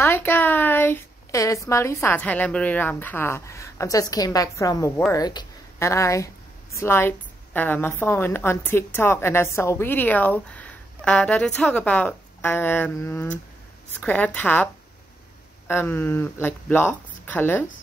Hi guys, it's Malisa Thailand Buriram Ka. I just came back from work and I slide uh, my phone on TikTok and I saw a video uh, that they talk about um, square tab, um, like blocks, colors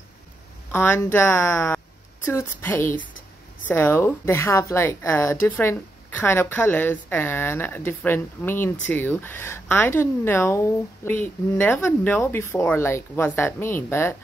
on the toothpaste. So they have like uh, different kind of colors and different mean too. I don't know. We never know before like what that mean, but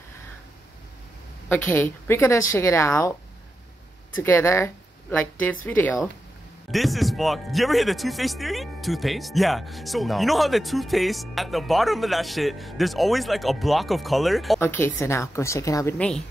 okay, we're gonna check it out together like this video. This is fucked. You ever hear the toothpaste theory? Toothpaste? Yeah. So No. you know how the toothpaste at the bottom of that shit, there's always like a block of color. Okay, so now go check it out with me.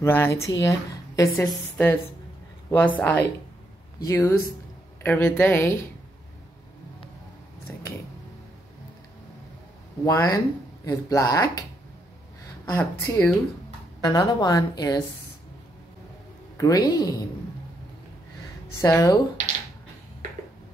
Right here, this is the what I use every day. Okay. One is black. I have two. Another one is green. So,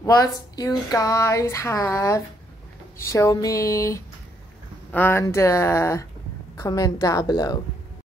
what you guys have, show me on the comment down below.